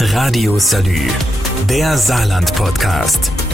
Radio Salü, der Saarland-Podcast.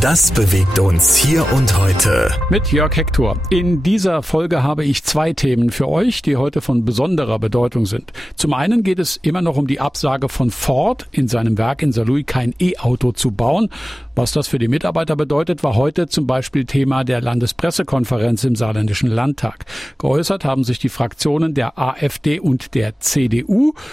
Das bewegt uns hier und heute. Mit Jörg Hector. In dieser Folge habe ich zwei Themen für euch, die heute von besonderer Bedeutung sind. Zum einen geht es immer noch um die Absage von Ford, in seinem Werk in Saarlouis kein E-Auto zu bauen. Was das für die Mitarbeiter bedeutet, war heute zum Beispiel Thema der Landespressekonferenz im Saarländischen Landtag. Geäußert haben sich die Fraktionen der AfD und der CDU.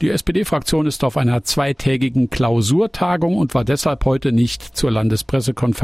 Die SPD-Fraktion ist auf einer zweitägigen Klausurtagung und war deshalb heute nicht zur Landespressekonferenz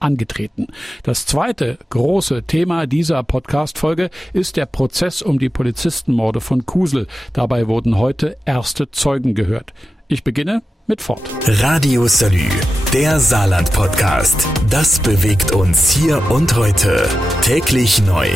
angetreten. Das zweite große Thema dieser Podcast-Folge ist der Prozess um die Polizistenmorde von Kusel. Dabei wurden heute erste Zeugen gehört. Ich beginne mit Ford. Radio Salü, der Saarland-Podcast. Das bewegt uns hier und heute. Täglich neu.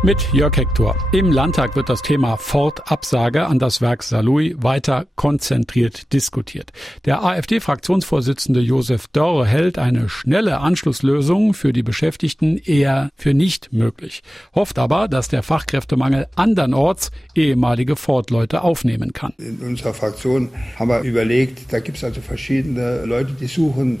Mit Jörg Hector. Im Landtag wird das Thema Ford-Absage an das Werk Saarlouis weiter konzentriert diskutiert. Der AfD-Fraktionsvorsitzende Josef Dörr hält eine schnelle Anschlusslösung für die Beschäftigten eher für nicht möglich, hofft aber, dass der Fachkräftemangel andernorts ehemalige Ford-Leute aufnehmen kann. In unserer Fraktion haben wir überlegt, da gibt es also verschiedene Leute, die suchen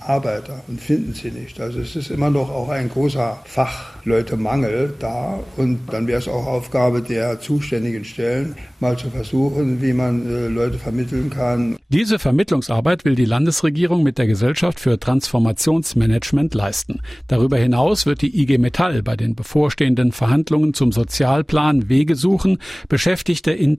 Arbeiter und finden sie nicht. Also es ist immer noch auch ein großer Fachleutemangel da und dann wäre es auch Aufgabe der zuständigen Stellen, mal zu versuchen, wie man äh, Leute vermitteln kann. Diese Vermittlungsarbeit will die Landesregierung mit der Gesellschaft für Transformationsmanagement leisten. Darüber hinaus wird die IG Metall bei den bevorstehenden Verhandlungen zum Sozialplan Wege suchen, Beschäftigte in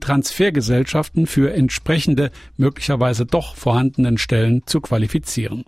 Transfergesellschaften für entsprechende, möglicherweise doch vorhandenen Stellen zu qualifizieren.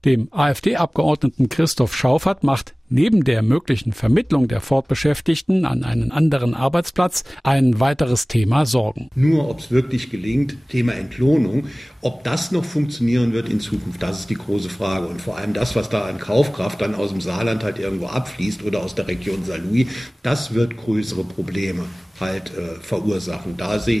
Dem AfD-Abgeordneten Christoph Schaufert macht neben der möglichen Vermittlung der Fortbeschäftigten an einen anderen Arbeitsplatz ein weiteres Thema Sorgen. Nur ob es wirklich gelingt, Thema Entlohnung, ob das noch funktionieren wird in Zukunft, das ist die große Frage. Und vor allem das, was da an Kaufkraft dann aus dem Saarland halt irgendwo abfließt oder aus der Region Saarlouis, das wird größere Probleme halt äh, verursachen. Da sehe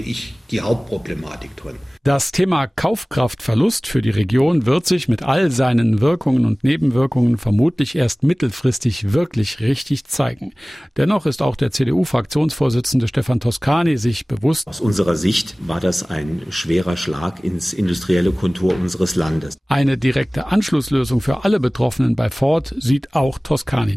ich die Hauptproblematik drin. Das Thema Kaufkraftverlust für die Region wird sich mit all seinen Wirkungen und Nebenwirkungen vermutlich erst mittelfristig wirklich richtig zeigen. Dennoch ist auch der CDU-Fraktionsvorsitzende Stefan Toscani sich bewusst. Aus unserer Sicht war das ein schwerer Schlag ins industrielle Kontur unseres Landes. Eine direkte Anschlusslösung für alle Betroffenen bei Ford sieht auch Toscani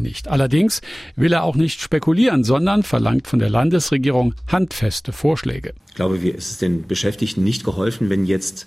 nicht. Allerdings will er auch nicht spekulieren, sondern verlangt von der Landesregierung handfeste Vorschläge. Ich glaube, es ist den Beschäftigten nicht geholfen, wenn jetzt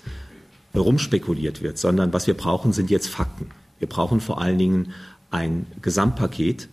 rumspekuliert wird, sondern was wir brauchen, sind jetzt Fakten. Wir brauchen vor allen Dingen ein Gesamtpaket,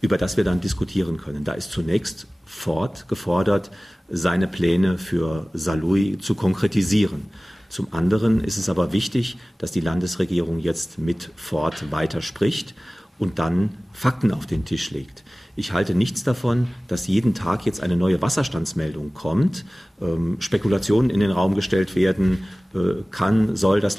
über das wir dann diskutieren können. Da ist zunächst Ford gefordert, seine Pläne für Salui zu konkretisieren. Zum anderen ist es aber wichtig, dass die Landesregierung jetzt mit Ford weiter spricht und dann Fakten auf den Tisch legt. Ich halte nichts davon, dass jeden Tag jetzt eine neue Wasserstandsmeldung kommt, ähm, Spekulationen in den Raum gestellt werden, äh, kann, soll das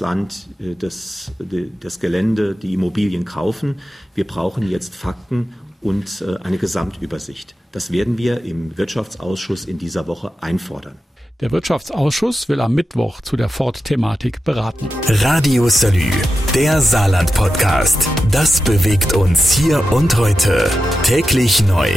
Land äh, das, das Gelände, die Immobilien kaufen. Wir brauchen jetzt Fakten und äh, eine Gesamtübersicht. Das werden wir im Wirtschaftsausschuss in dieser Woche einfordern. Der Wirtschaftsausschuss will am Mittwoch zu der Ford-Thematik beraten. Radio Salü, der Saarland-Podcast. Das bewegt uns hier und heute. Täglich neu.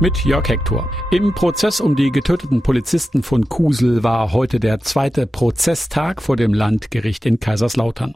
Mit Jörg Hector. Im Prozess um die getöteten Polizisten von Kusel war heute der zweite Prozesstag vor dem Landgericht in Kaiserslautern.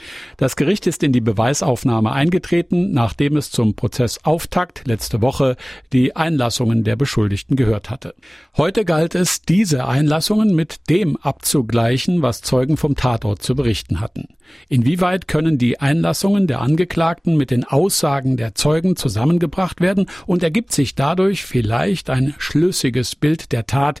Das Gericht ist in die Beweisaufnahme eingetreten, nachdem es zum Prozessauftakt letzte Woche die Einlassungen der Beschuldigten gehört hatte. Heute galt es, diese Einlassungen mit dem abzugleichen, was Zeugen vom Tatort zu berichten hatten. Inwieweit können die Einlassungen der Angeklagten mit den Aussagen der Zeugen zusammengebracht werden und ergibt sich dadurch vielleicht ein schlüssiges Bild der Tat,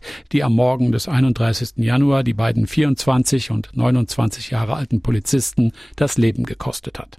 die am Morgen des 31. Januar die beiden 24 und 29 Jahre alten Polizisten das Leben gekostet hat.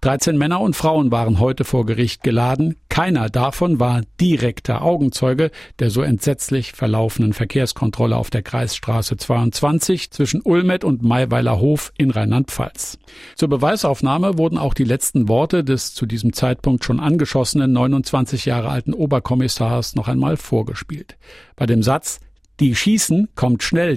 13 Männer und Frauen waren heute vor Gericht geladen. Keiner davon war direkter Augenzeuge der so entsetzlich verlaufenen Verkehrskontrolle auf der Kreisstraße 22 zwischen Ulmet und Maiweiler Hof in Rheinland-Pfalz. Zur Beweisaufnahme wurden auch die letzten Worte des zu diesem Zeitpunkt schon angeschossenen 29 Jahre alten Oberkommissars noch einmal vorgespielt. Bei dem Satz Die schießen, kommt schnell,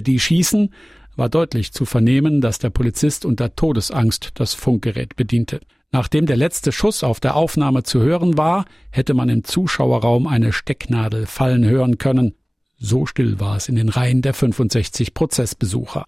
die schießen, war deutlich zu vernehmen, dass der Polizist unter Todesangst das Funkgerät bediente. Nachdem der letzte Schuss auf der Aufnahme zu hören war, hätte man im Zuschauerraum eine Stecknadel fallen hören können. So still war es in den Reihen der 65 Prozessbesucher.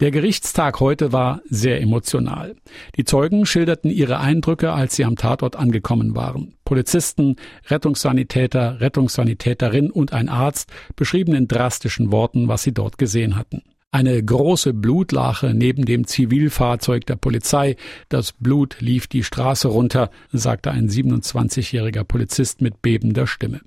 Der Gerichtstag heute war sehr emotional. Die Zeugen schilderten ihre Eindrücke, als sie am Tatort angekommen waren. Polizisten, Rettungssanitäter, Rettungssanitäterin und ein Arzt beschrieben in drastischen Worten, was sie dort gesehen hatten. Eine große Blutlache neben dem Zivilfahrzeug der Polizei. Das Blut lief die Straße runter, sagte ein 27-jähriger Polizist mit bebender Stimme.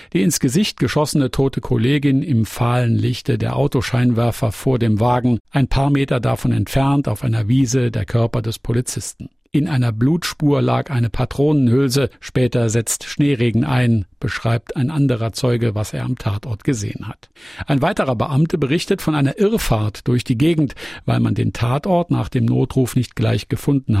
Die ins Gesicht geschossene tote Kollegin im fahlen Lichte der Autoscheinwerfer vor dem Wagen, ein paar Meter davon entfernt auf einer Wiese der Körper des Polizisten. In einer Blutspur lag eine Patronenhülse, später setzt Schneeregen ein, beschreibt ein anderer Zeuge, was er am Tatort gesehen hat. Ein weiterer Beamte berichtet von einer Irrfahrt durch die Gegend, weil man den Tatort nach dem Notruf nicht gleich gefunden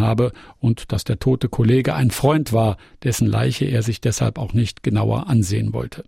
habe und dass der tote Kollege ein Freund war, dessen Leiche er sich deshalb auch nicht genauer ansehen wollte.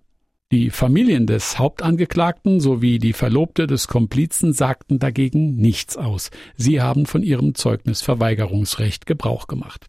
Die Familien des Hauptangeklagten sowie die Verlobte des Komplizen sagten dagegen nichts aus. Sie haben von ihrem Zeugnisverweigerungsrecht Gebrauch gemacht.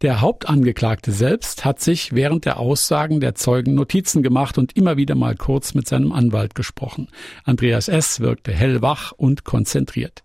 Der Hauptangeklagte selbst hat sich während der Aussagen der Zeugen Notizen gemacht und immer wieder mal kurz mit seinem Anwalt gesprochen. Andreas S. wirkte hellwach und konzentriert.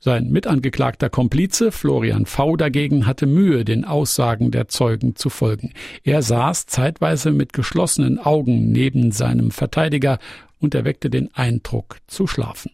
Sein mitangeklagter Komplize Florian V. dagegen hatte Mühe, den Aussagen der Zeugen zu folgen. Er saß zeitweise mit geschlossenen Augen neben seinem Verteidiger und erweckte den Eindruck zu schlafen.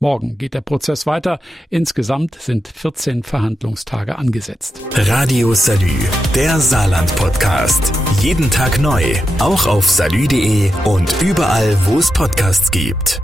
Morgen geht der Prozess weiter. Insgesamt sind 14 Verhandlungstage angesetzt. Radio Salü, der Saarland-Podcast. Jeden Tag neu, auch auf salü.de und überall, wo es Podcasts gibt.